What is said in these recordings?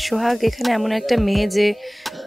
সোহাগ এখানে এমন একটা মেয়ে যে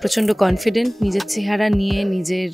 প্রচণ্ড কনফিডেন্ট নিজের চেহারা নিয়ে নিজের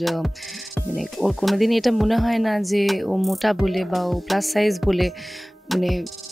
মানে ওর কোনোদিনই এটা মনে হয় না যে ও মোটা বলে বা ও প্লাস সাইজ বলে মানে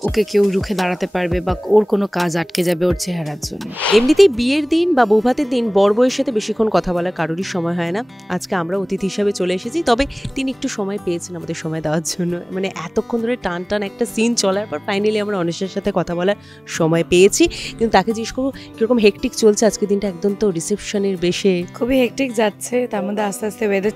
ওকে কেউ রুখে দাঁড়াতে পারবে বা ওর কোনো কাজ আটকে যাবে ওর চেহারার জন্য। এমনিতেই বিয়ের দিন বা বৌভাতের দিন বর বউয়ের সাথে বেশিক্ষণ কথা বলার কারোরই সময় হয় না। আজকে আমরা অতিথি হিসাবে চলে এসেছি তবে তিনি একটু সময় পেয়েছেন আমাদের সময় দেওয়ার জন্য। মানে এতক্ষণ ধরে টান টান একটা সিন চলার পর ফাইনালি আমরা অনিশের সাথে কথা বলার সময় পেয়েছি। কিন্তু তাকে জিজ্ঞেস করব কীরকম হেকটিক চলছে? আজকে দিনটা একদম তো রিসেপশনের বেশে। খুবই হেকটিক যাচ্ছে তার মধ্যে আস্তে আস্তে ওয়েদার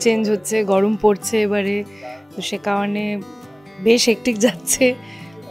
চেঞ্জ হচ্ছে গরম পড়ছে এবারে তো সে কারণে বেশ হেকটিক যাচ্ছে।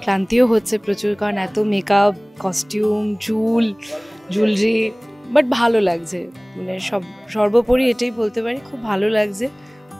ক্লান্তিও হচ্ছে প্রচুর কারণ এত মেকআপ কস্টিউম চুল জুয়েলারি বাট ভালো লাগছে। মানে সব সর্বোপরি এটাই বলতে পারি খুব ভালো লাগছে।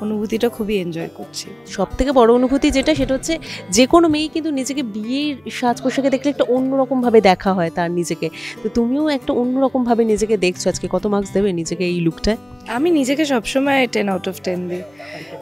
অনুভূতিটা খুবই এনজয় করছি। সব থেকে বড় অনুভূতি যেটা সেটা হচ্ছে যে কোনো মেয়ে কিন্তু নিজেকে বিয়ের সাজ পোশাকে দেখলে একটা অন্যরকম ভাবে দেখা হয় তার নিজেকে। তো তুমিও একটা অন্যরকম ভাবে নিজেকে দেখছ আজকে কত মার্কস দেবে নিজেকে এই লুকটায় আমি নিজেকে সবসময় টেন আউট অফ টেন দিই।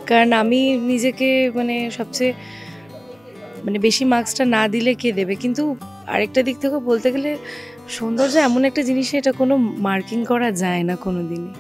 কারণ আমি নিজেকে মানে সবচেয়ে মানে বেশি মার্কসটা না দিলে কে দেবে? কিন্তু আরেকটা দিক থেকে বলতে গেলে সৌন্দর্য এমন একটা জিনিস এটা কোনো মার্কিং করা যায় না কোনো দিনই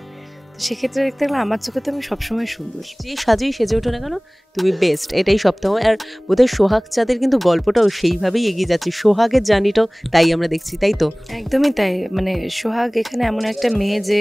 তো সেক্ষেত্রে দেখতে গেলে আমার চোখে তো আমি সবসময় সুন্দর। যে সাজেই সেজে ওঠো না কেন তুমি বেস্ট এটাই সপ্তাহ আর বোধহয় সোহাগ চাঁদের কিন্তু গল্পটাও সেইভাবেই এগিয়ে যাচ্ছে। সোহাগের জার্নিটাও তাই আমরা দেখছি তাই তো? একদমই তাই। মানে সোহাগ এখানে এমন একটা মেয়ে যে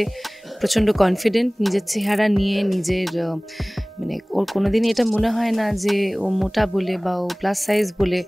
প্রচণ্ড কনফিডেন্ট নিজের চেহারা নিয়ে নিজের মানে ওর কোনোদিনই এটা মনে হয় না যে ও মোটা বলে বা ও প্লাস সাইজ বলে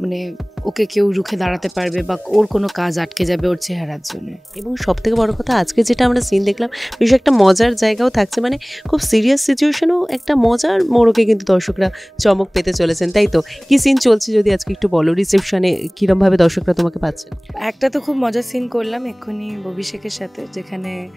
মানে ওকে কেউ রুখে দাঁড়াতে পারবে বা ওর কোনো কাজ আটকে যাবে ওর চেহারার জন্য। এবং সব থেকে বড় কথা আজকে যেটা আমরা সিন দেখলাম বেশ একটা মজার জায়গাও থাকছে। মানে খুব সিরিয়াস সিচুয়েশনও একটা মজার মোড়কে কিন্তু দর্শকরা চমক পেতে চলেছেন তাই তো? কি সিন চলছে যদি আজকে একটু বলো রিসেপশনে কিরমভাবে দর্শকরা তোমাকে পাচ্ছেন? একটা তো খুব মজার সিন করলাম এক্ষুনি অভিষেকের সাথে যেখানে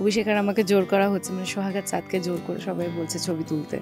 অভিষেক আর আমাকে জোর করা হচ্ছে। মানে সোহাগার চাঁদকে জোর করে সবাই বলছে ছবি তুলতে।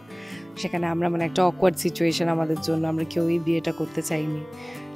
সেখানে আমরা মানে একটা অকওয়ার্ড সিচুয়েশন আমাদের জন্য আমরা কেউই বিয়েটা করতে চাইনি।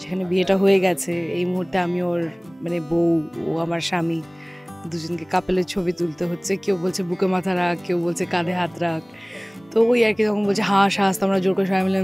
সেখানে বিয়েটা হয়ে গেছে, এই মুহূর্তে আমি ওর মানে বউ, ও আমার স্বামী, দুজনকে কাপেলের ছবি তুলতে হচ্ছে। কেউ বলছে বুকে মাথা রাখ, কেউ বলছে কাঁধে হাত রাখ। তো ওই আর কি তখন বলছে, হাস হাস আমরা জোর করে সবাই মিলে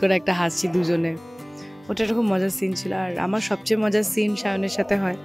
করে একটা হাসছি দুজনে। ওটা একটা খুব মজার সিন ছিল। আর আমার সবচেয়ে মজার সিন সায়নের সাথে হয়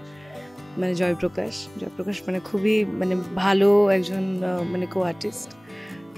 মানে জয়প্রকাশ। জয়প্রকাশ মানে খুবই মানে ভালো একজন মানে কো আর্টিস্ট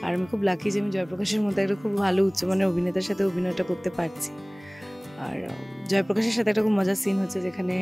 আর আমি খুব লাকি যে আমি জয়প্রকাশের মধ্যে একটা খুব ভালো উচ্চমানের অভিনেতার সাথে অভিনয়টা করতে পারছি। আর জয়প্রকাশের সাথে একটা খুব মজার সিন হচ্ছে যেখানে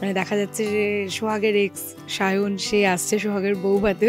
মানে দেখা যাচ্ছে যে সোহাগের এক্স সায়ন সে আসছে সোহাগের বউ ভাতে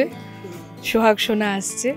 সোহাগ সোনা আসছে।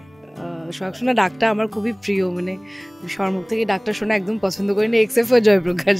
সোহাগ সোনা ডাকটা আমার খুবই প্রিয় মানে সরমুখ থেকে ডাক্তার শোনা একদম পছন্দ করি না এক্সেপ্ট ফর জয়প্রকাশ।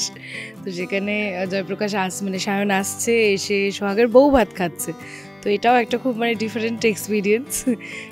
তো আহ, জয়প্রকাশ আস মানে সায়ন আসছে এসে সোহাগের বউ ভাত খাচ্ছে। তো এটাও একটা খুব মানে ডিফারেন্ট এক্সপিরিয়েন্স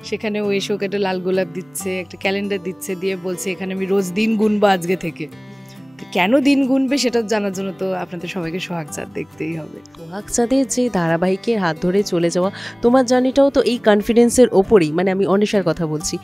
সেখানে ও এসে ওকে একটা লাল গোলাপ দিচ্ছে একটা ক্যালেন্ডার দিচ্ছে দিয়ে বলছে এখানে আমি রোজ দিন গুনবো আজকে থেকে। কেন দিন গুনবে সেটা জানার জন্য তো আপনাদের সবাইকে সোহাগ চাঁদ দেখতেই হবে। সোহাগ চাঁদের যে ধারাবাহিকের হাত ধরে চলে যাওয়া, তোমার জার্নিটাও তো এই কনফিডেন্সের ওপরেই। মানে আমি অনেশার কথা বলছি।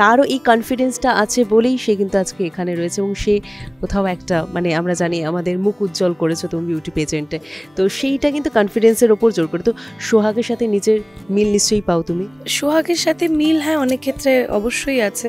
তারও এই কনফিডেন্সটা আছে বলেই সে কিন্তু আজকে এখানে রয়েছে এবং সে কোথাও একটা মানে আমরা জানি আমাদের মুখ উজ্জ্বল করেছ তুমি বিউটি পেজেন্টে তো সেইটা কিন্তু কনফিডেন্সের ওপর জোর করে। তো সোহাগের সাথে নিজের মিল নিশ্চয়ই পাও তুমি? সোহাগের সাথে মিল হ্যাঁ অনেক ক্ষেত্রে অবশ্যই আছে।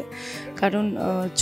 কারণ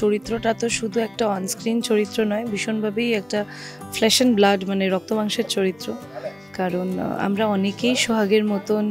চরিত্রটা তো শুধু একটা অনস্ক্রিন চরিত্র নয়, ভীষণভাবেই একটা ফ্ল্যাশ অ্যান্ড ব্লাড মানে রক্ত মাংসের চরিত্র। কারণ আমরা অনেকেই সোহাগের মতন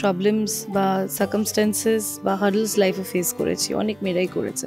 প্রবলেমস বা সার্কামস্ট্যান্সেস বা হার্ডলস লাইফে ফেস করেছি, অনেক মেয়েরাই করেছে।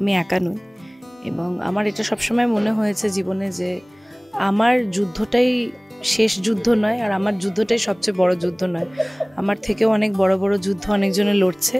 আমি একা নই। এবং আমার এটা সবসময় মনে হয়েছে জীবনে যে আমার যুদ্ধটাই শেষ যুদ্ধ নয়, আর আমার যুদ্ধটাই সবচেয়ে বড় যুদ্ধ নয়। আমার থেকেও অনেক বড় বড় যুদ্ধ অনেকজনে লড়ছে,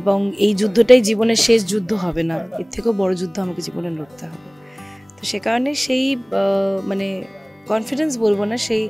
এবং এই যুদ্ধটাই জীবনের শেষ যুদ্ধ হবে না। এর থেকেও বড় যুদ্ধ আমাকে জীবনে লড়তে হবে। তো সে কারণে সেই মানে কনফিডেন্স বলব না, সেই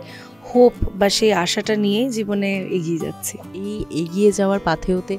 হোপ বা সেই আশাটা নিয়েই জীবনে এগিয়ে যাচ্ছি। এই এগিয়ে যাওয়ার পাথেওতে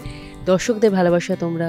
দর্শকদের ভালোবাসা তোমরা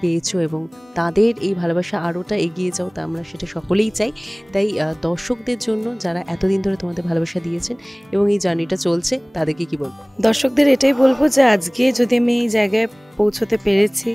পেয়েছ এবং তাদের এই ভালোবাসা আরোটা এগিয়ে যাও তা আমরা সেটা সকলেই চাই। তাই দর্শকদের জন্য যারা এতদিন ধরে তোমাদের ভালোবাসা দিয়েছেন এবং এই জার্নিটা চলছে তাদেরকে কি বলব? দর্শকদের এটাই বলব যে আজকে যদি আমি এই জায়গায় পৌঁছতে পেরেছি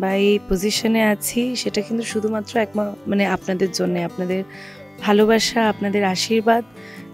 বা এই পজিশনে আছি সেটা কিন্তু শুধুমাত্র একমা মানে আপনাদের জন্য আপনাদের ভালোবাসা আপনাদের আশীর্বাদ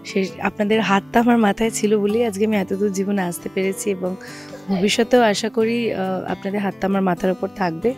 সে আপনাদের হাতটা আমার মাথায় ছিল বলেই আজকে আমি এতদূর জীবনে আসতে পেরেছি এবং ভবিষ্যতেও আশা করি আপনাদের হাতটা আমার মাথার ওপর থাকবে।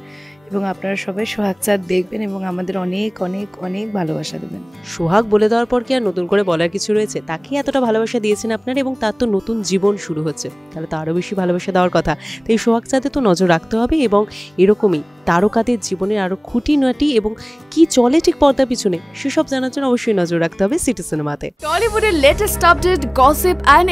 এবং আপনারা সবাই সোহাগ চাঁদ দেখবেন এবং আমাদের অনেক অনেক অনেক ভালোবাসা দেবেন। সোহাগ বলে দেওয়ার পর কি আর নতুন করে বলার কিছু রয়েছে? তাকে এতটা ভালোবাসা দিয়েছেন আপনার এবং তার তো নতুন জীবন শুরু হচ্ছে। তাহলে তো আরও বেশি ভালোবাসা দেওয়ার কথা। তাই সোহাগ চাঁদে তো নজর রাখতে হবে এবং এরকমই তারকাদের জীবনের আরও খুঁটিনাটি এবং কি চলে ঠিক পর্দার পিছনে সেসব জানার জন্য অবশ্যই নজর রাখতে হবে সিটি সিনেমাতে। টলিউডের latest update gossip and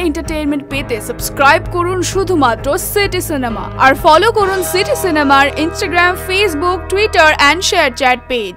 entertainment পেতে সাবস্ক্রাইব করুন শুধুমাত্র সিটি সিনেমা। আর ফলো করুন সিটি সিনেমার Instagram Facebook Facebook, Twitter and ShareChat page.